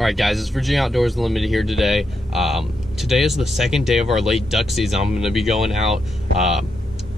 All right, guys, it's Virginia Outdoors Unlimited here today. Um, today is the second day of our late duck season. I'm going to be going out uh,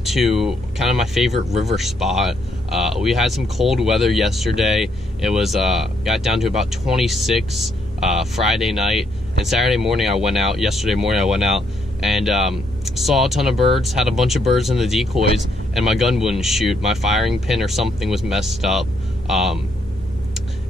to kind of my favorite river spot. Uh, we had some cold weather yesterday. It was uh, got down to about 26 uh, Friday night, and Saturday morning I went out. Yesterday morning I went out and um, saw a ton of birds. Had a bunch of birds in the decoys, and my gun wouldn't shoot. My firing pin or something was messed up. Um,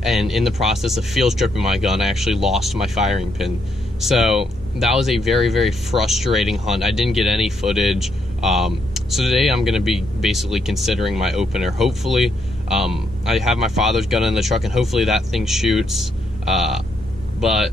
and in the process of field stripping my gun, I actually lost my firing pin. So that was a very, very frustrating hunt. I didn't get any footage. Um, so today I'm going to be basically considering my opener. Hopefully, um, I have my father's gun in the truck, and hopefully that thing shoots. Uh, but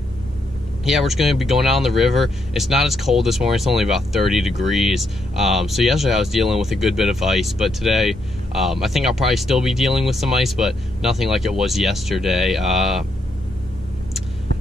yeah, we're just going to be going out on the river. It's not as cold this morning. It's only about 30 degrees. Um, so yesterday I was dealing with a good bit of ice, but today um, I think I'll probably still be dealing with some ice, but nothing like it was yesterday. Uh,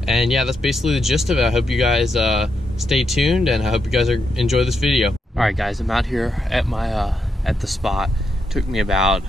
and yeah, that's basically the gist of it. I hope you guys uh, stay tuned, and I hope you guys are, enjoy this video. All right, guys, I'm out here at my uh, at the spot. took me about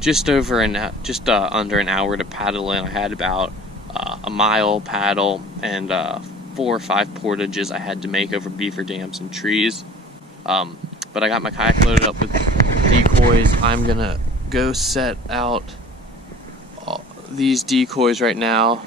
just over an just uh, under an hour to paddle in. I had about uh, a mile paddle and uh, four or five portages I had to make over beaver dams and trees. Um, but I got my kayak loaded up with decoys. I'm gonna go set out these decoys right now,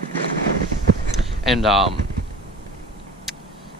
and um,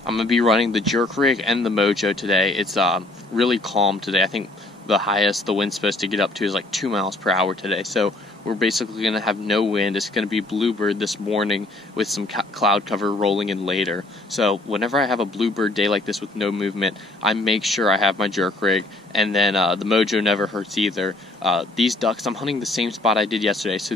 I'm gonna be running the jerk rig and the mojo today. It's um, really calm today. I think the highest the wind's supposed to get up to is like two miles per hour today. So we're basically going to have no wind. It's going to be bluebird this morning with some cloud cover rolling in later. So whenever I have a bluebird day like this with no movement, I make sure I have my jerk rig, and then uh, the mojo never hurts either. Uh, these ducks, I'm hunting the same spot I did yesterday, so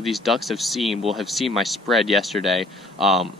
these ducks have seen will have seen my spread yesterday. Um,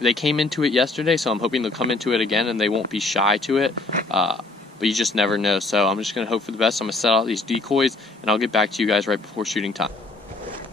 they came into it yesterday, so I'm hoping they'll come into it again and they won't be shy to it. Uh, but you just never know. So I'm just going to hope for the best. I'm going to set out these decoys, and I'll get back to you guys right before shooting time.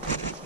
Mm-hmm.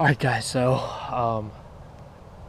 All right, guys. So, um,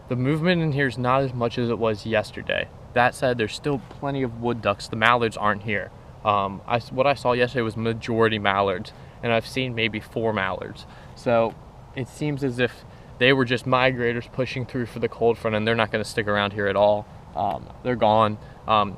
the movement in here is not as much as it was yesterday. That said, there's still plenty of wood ducks. The mallards aren't here. Um, I, what I saw yesterday was majority mallards, and I've seen maybe four mallards. So it seems as if they were just migrators pushing through for the cold front, and they're not going to stick around here at all. Um, they're gone. Um,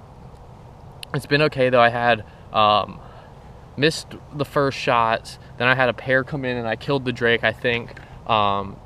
it's been okay though. I had um, missed the first shots. Then I had a pair come in and I killed the drake, I think. Um,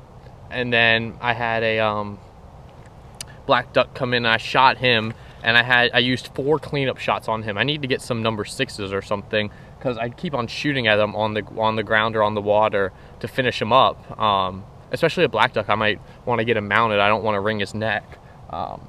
and then I had a um, black duck come in and I shot him. And I had I used four cleanup shots on him. I need to get some number sixes or something because I keep on shooting at him on the on the ground or on the water to finish him up. Um, especially a black duck, I might want to get him mounted. I don't want to wring his neck. Um,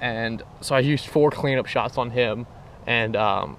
and so I used four cleanup shots on him, and um,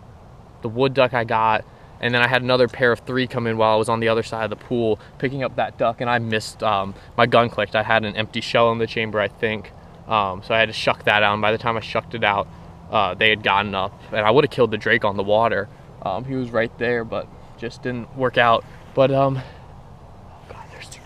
the wood duck I got, and then I had another pair of three come in while I was on the other side of the pool picking up that duck, and I missed um, my gun clicked. I had an empty shell in the chamber, I think, um, so I had to shuck that out. And by the time I shucked it out, uh, they had gotten up, and I would have killed the drake on the water. Um, he was right there, but just didn't work out. But um, oh God, there's two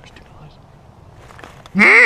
There's two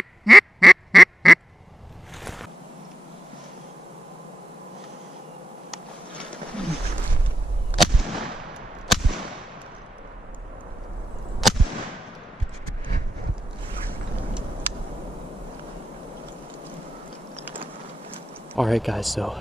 All right, guys, so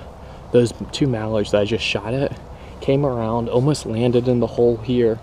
those two mallards that I just shot at came around, almost landed in the hole here,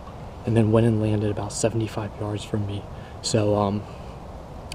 and then went and landed about 75 yards from me. So um,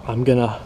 I'm gonna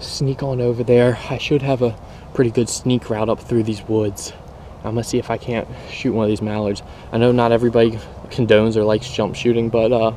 sneak on over there. I should have a pretty good sneak route up through these woods. I'm gonna see if I can't shoot one of these mallards. I know not everybody condones or likes jump shooting, but uh,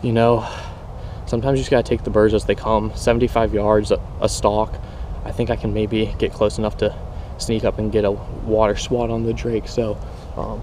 you know, sometimes you just gotta take the birds as they come. 75 yards a, a stalk I think I can maybe get close enough to sneak up and get a water swat on the drake. So um,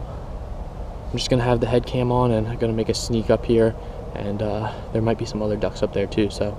I'm just gonna have the head cam on and I'm gonna make a sneak up here and uh, there might be some other ducks up there too. So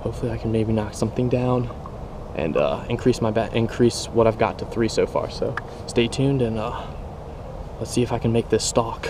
hopefully I can maybe knock something down and uh, increase my bat, increase what I've got to three so far. So stay tuned and uh, let's see if I can make this stalk.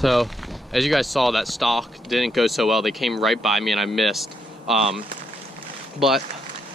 So, as you guys saw, that stalk didn't go so well. They came right by me and I missed. Um, but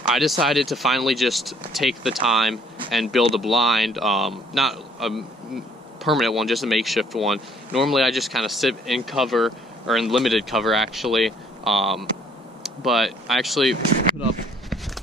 I decided to finally just take the time and build a blind, um, not a permanent one, just a makeshift one. Normally I just kind of sit in cover, or in limited cover actually. Um, but I actually put up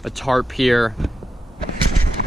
a tarp here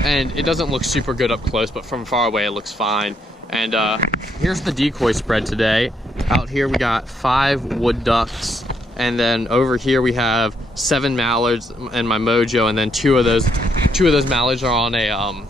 and it doesn't look super good up close, but from far away it looks fine. And uh, here's the decoy spread today. Out here we got five wood ducks, and then over here we have seven mallards and my mojo, and then two of those two of those mallards are on a um,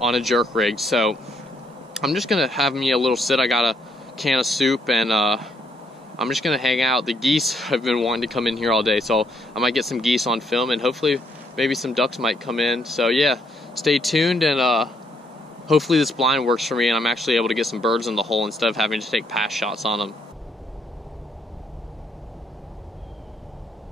on a jerk rig. So I'm just gonna have me a little sit. I got a can of soup and uh, I'm just gonna hang out. The geese have been wanting to come in here all day, so I might get some geese on film and hopefully maybe some ducks might come in. So yeah, stay tuned and uh, hopefully this blind works for me and I'm actually able to get some birds in the hole instead of having to take pass shots on them.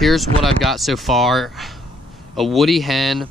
Here's what I've got so far. A woody hen.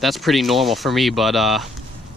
That's pretty normal for me, but uh,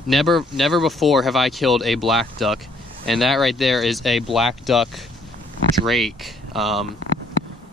Never, never before have I killed a black duck, and that right there is a black duck drake. Um,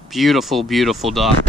beautiful, beautiful duck.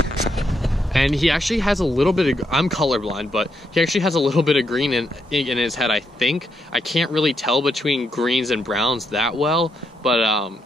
And he actually has a little bit of, I'm colorblind, but he actually has a little bit of green in, in his head, I think. I can't really tell between greens and browns that well, but um,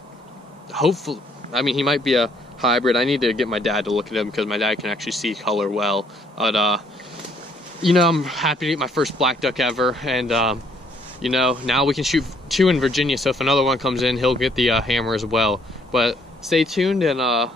hopefully, I mean, he might be a hybrid. I need to get my dad to look at him because my dad can actually see color well. But uh, you know, I'm happy to get my first black duck ever, and um, you know, now we can shoot two in Virginia. So if another one comes in, he'll get the uh, hammer as well. But stay tuned, and uh,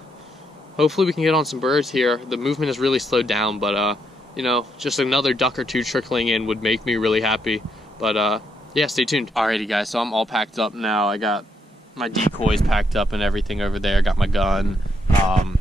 hopefully we can get on some birds here. The movement has really slowed down, but uh, you know, just another duck or two trickling in would make me really happy. But uh, yeah, stay tuned. Alrighty, guys. So I'm all packed up now. I got my decoys packed up and everything over there. Got my gun. Um,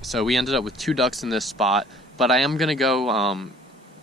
so we ended up with two ducks in this spot. But I am gonna go. Um,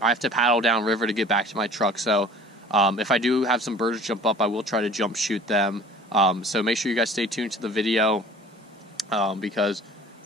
I have to paddle down river to get back to my truck. So um, if I do have some birds jump up, I will try to jump shoot them. Um, so make sure you guys stay tuned to the video um, because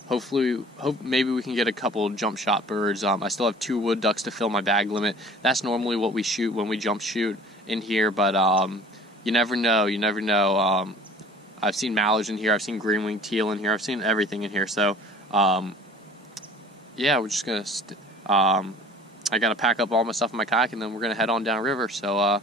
hopefully, hope maybe we can get a couple jump shot birds. Um, I still have two wood ducks to fill my bag limit. That's normally what we shoot when we jump shoot in here, but um, you never know. You never know. Um, I've seen mallards in here. I've seen green winged teal in here. I've seen everything in here. So yeah, we're just gonna. I gotta pack up all my stuff in my kayak, and then we're gonna head on downriver. So uh,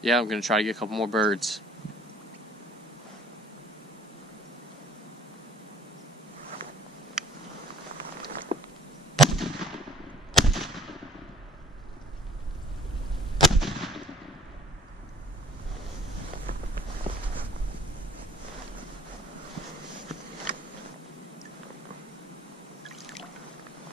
yeah, I'm gonna try to get a couple more birds.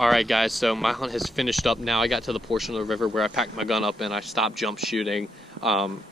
Alright guys, so my hunt has finished up now. I got to the portion of the river where I packed my gun up and I stopped jump shooting. Um,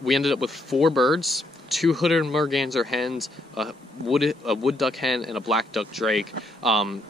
we ended up with four birds, two hooded merganser hens, a wood, a wood duck hen, and a black duck drake. Um,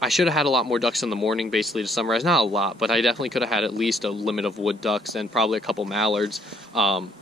I should have had a lot more ducks in the morning, basically, to summarize. Not a lot, but I definitely could have had at least a limit of wood ducks and probably a couple mallards. Um,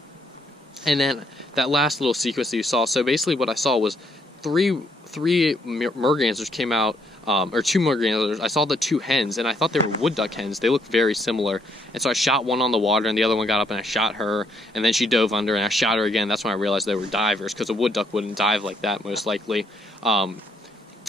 and then that last little sequence that you saw, so basically what I saw was three three mergansers came out, um, or two mergansers. I saw the two hens, and I thought they were wood duck hens. They looked very similar, and so I shot one on the water, and the other one got up, and I shot her, and then she dove under, and I shot her again. That's when I realized they were divers, because a wood duck wouldn't dive like that most likely. Um,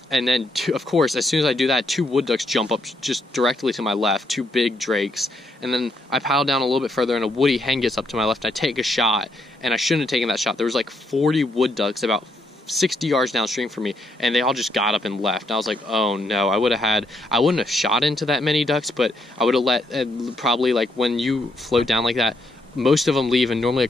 and then, two, of course, as soon as I do that, two wood ducks jump up just directly to my left, two big drakes. And then I paddle down a little bit further, and a woody hen gets up to my left. I take a shot, and I shouldn't have taken that shot. There was like 40 wood ducks about 60 yards downstream from me, and they all just got up and left. And I was like, oh no, I would have had, I wouldn't have shot into that many ducks, but I would have let, uh, probably like when you float down like that, most of them leave, and normally a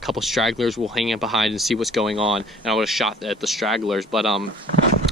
couple stragglers will hang in behind and see what's going on, and I would have shot at the stragglers. But um,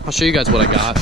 I'll show you guys what I got.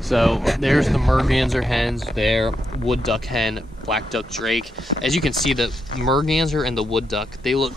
So there's the merganser hens there, wood duck hen, black duck drake. As you can see, the merganser and the wood duck, they look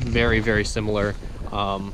very, very similar. Um,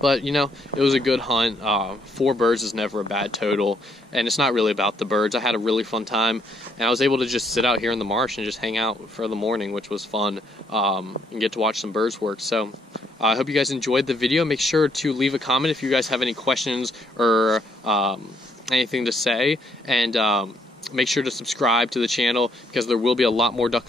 but you know, it was a good hunt. Uh, four birds is never a bad total, and it's not really about the birds. I had a really fun time, and I was able to just sit out here in the marsh and just hang out for the morning, which was fun, um, and get to watch some birds work. So. I hope you guys enjoyed the video. Make sure to leave a comment if you guys have any questions or um, anything to say. And um, make sure to subscribe to the channel because there will be a lot more duck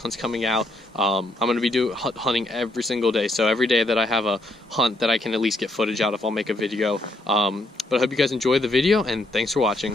hunts coming out. Um, I'm going to be doing hunting every single day, so every day that I have a hunt that I can at least get footage out of, I'll make a video. Um, but I hope you guys enjoyed the video, and thanks for watching.